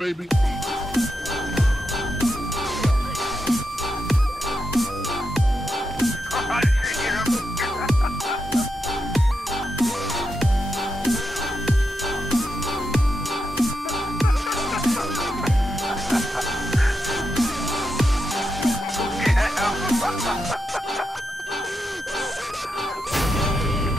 baby.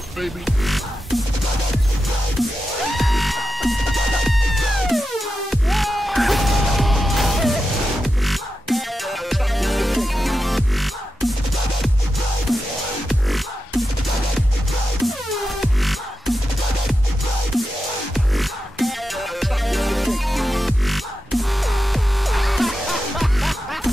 Funk, baby?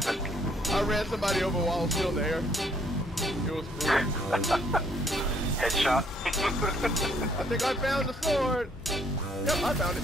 Happened? I ran somebody over while I was still in the air. It was brutal. Headshot. I think I found the sword. Yep, I found it.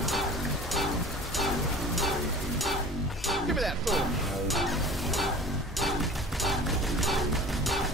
Give me that sword.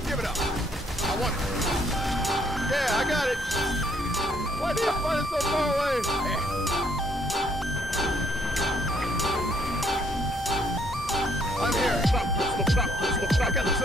Give it up. I want it. Yeah, I got it. Why did you find it so far away? Break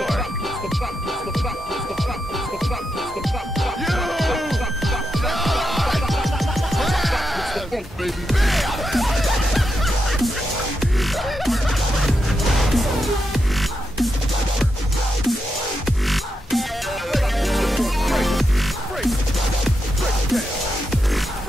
down!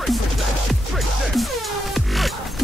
Break down! Break!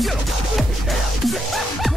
Get him! Break!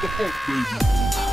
the funk, baby.